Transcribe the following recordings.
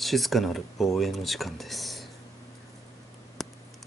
静かなる防衛の時間です。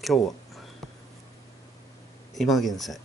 今日は今現在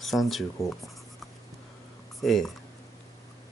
F35A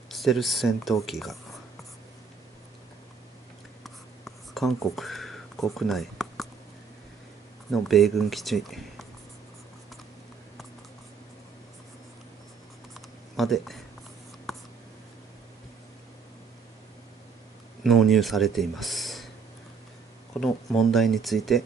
ステルス戦闘機が韓国国内の米軍基地まで納入されています。この問題について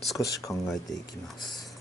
少し考えていきます。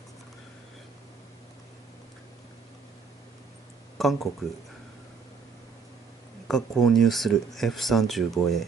韓国が購入する F35A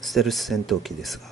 ステルス戦闘機ですが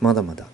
まだまだ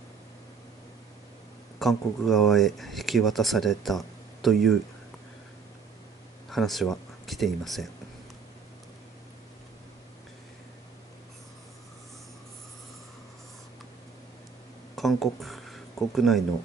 韓国側へ引き渡されたという話は来ていません。韓国国内の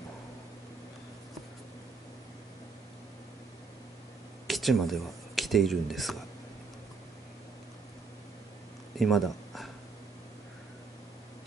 基地までは来ているんですが未だ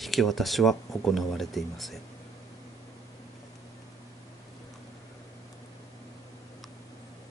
引き渡しは行われていません。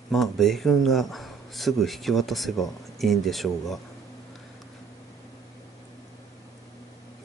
まあ米軍がすぐ引き渡せばいいんでしょうが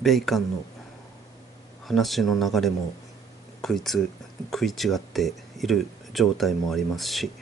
米韓の話の流れも食いつ食い違っている状態もありますし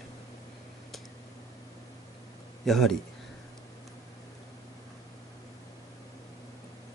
やはり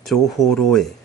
情報漏洩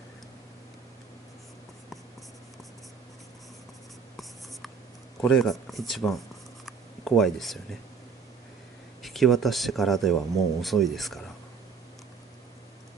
これが一番怖いですよね。引き渡してからではもう遅いですから。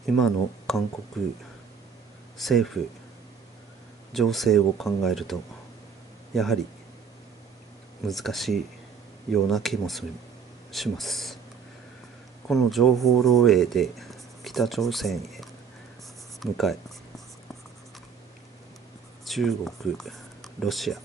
今の韓国政府情勢を考えるとやはり難しいような気もします。この情報漏洩で北朝鮮へ向かい中国ロシア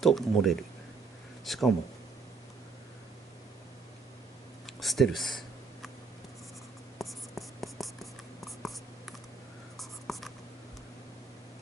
と漏れる。しかもステルス。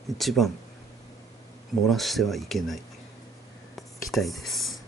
一番漏らしてはいけない。機体です。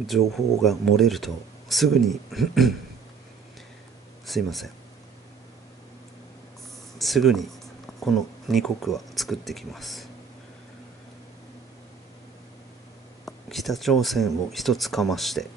情報が漏れるとすぐに すいません。すぐにこの2国は作ってきます。北朝鮮を一つかまして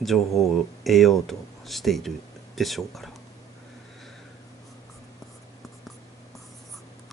情報を得ようとしているでしょうから。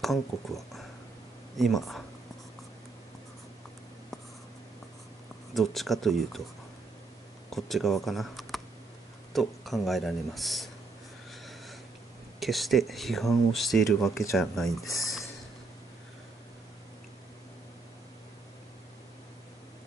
韓国は今どっちかというとこっち側かなと考えられます。決して批判をしているわけじゃないんです。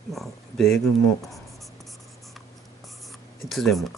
まあ米軍もいつでも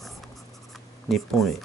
日本へ。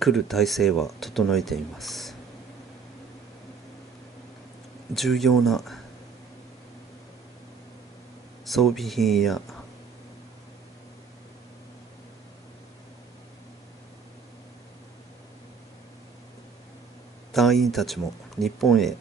来る体制は整えています。重要な装備品や隊員たちも日本へ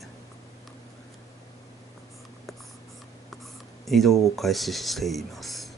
移動を開始しています。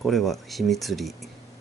これは秘密裏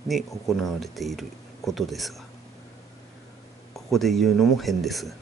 に行われていることですがここで言うのも変です。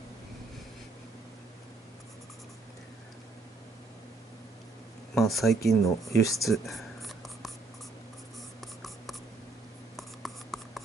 まあ最近の輸出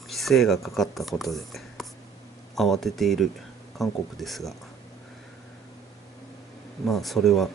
規制がかかったことで慌てている韓国ですがまあそれは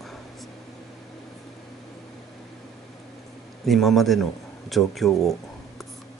今までの状況を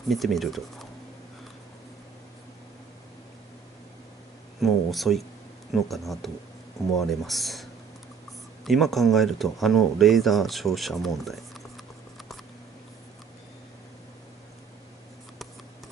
見てみるともう遅いのかなと思われます。今考えるとあのレーダー照射問題。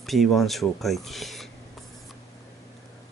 P1 哨戒機。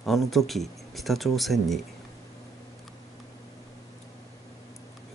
あの時北朝鮮に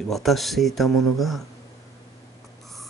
渡していたものが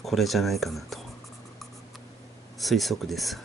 これじゃないかなと。推測です。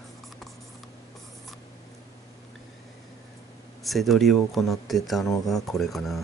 背取りを行ってたのがこれかな。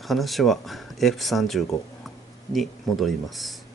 話は F35 に戻ります。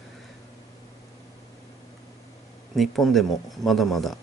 日本でもまだまだ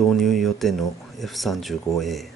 導入予定の F35A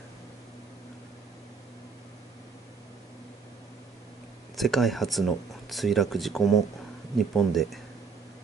世界初の墜落事故も日本で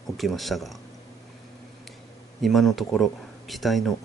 起きましたが今のところ機体の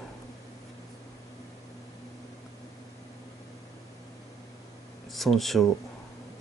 損傷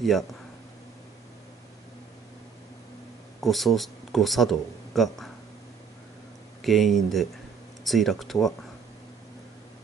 や誤作動が原因で墜落とは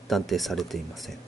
断定されていません。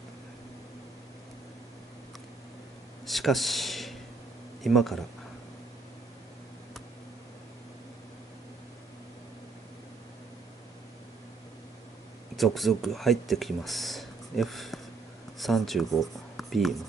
しかし今から続々入ってきます。F35B も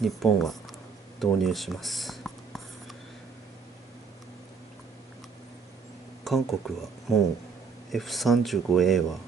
日本は導入します。韓国はもう F35A は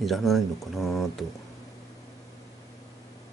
いらないのかなと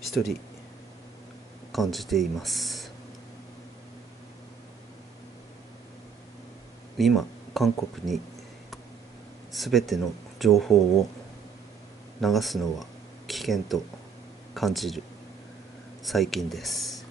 一人感じています。今韓国に全ての情報を流すのは危険と感じる最近です。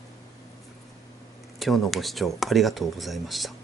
今日のご視聴ありがとうございました。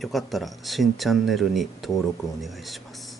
よかったら新チャンネルに登録お願いします。